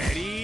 Ready?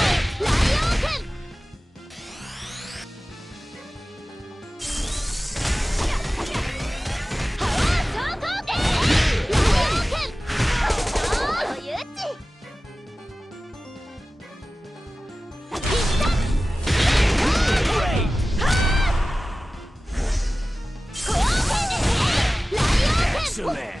that.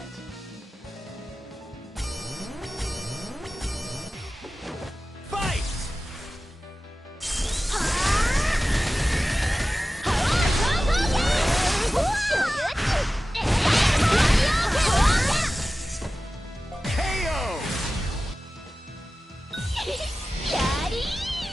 KO!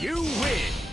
you win!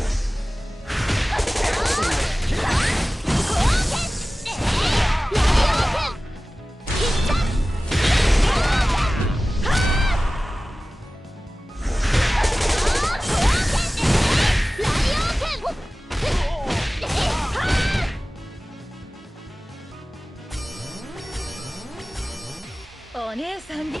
お姉さんに任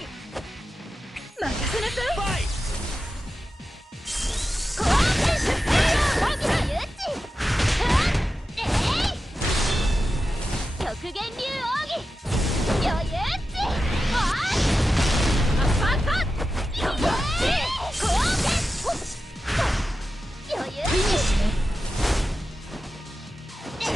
せなさい。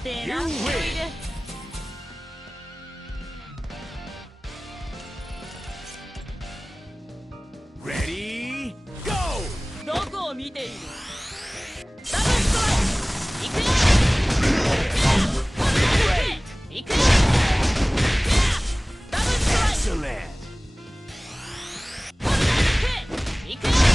ってえなおいーどこを見ている。